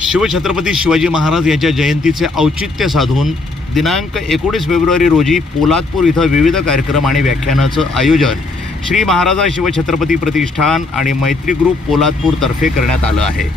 शिवछत्रपती शिवाजी महाराज यांच्या जयंतीचे औचित्य साधून दिनांक एकोणीस फेब्रुवारी रोजी पोलादपूर इथं विविध कार्यक्रम आणि व्याख्यानाचं आयोजन श्री महाराजा शिवछत्रपती प्रतिष्ठान आणि मैत्री ग्रुप पोलादपूरतर्फे करण्यात आलं आहे.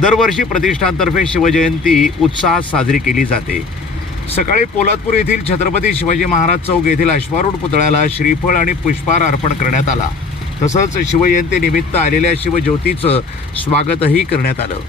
दरवर्षी प्रतिष्ठानतर्फे शिवजयंती उत्साहात साजरी केली जाते. सकाळी पोलादपूर येथील छत्रपती शिवाजी महाराज चौक येथील अश्वारूढ पुतळ्याला श्रीफळ आणि पुष्पहार अर्पण करण्यात आला. तसंच शिवजयंतीनिमित्त आलेल्या शिवज्योतीचं स्वागतही करण्यात आलं.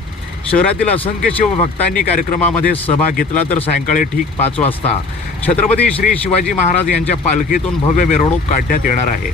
शहरातील असंख्य शिवभक्तांनी कार्यक्रमामध्ये सभा घेतला तर सायंकाळी ठीक पाच वाजता छत्रपती श्री शिवाजी महाराज यांच्या पालखीतून भव्य मिरवणूक काढण्यात येणार आहे.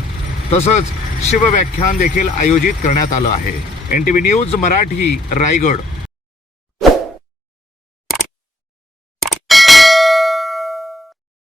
तसंच शिवव्याख्यान देखील आयोजित करण्यात आलं आहे. N T V news Marathi Raigad.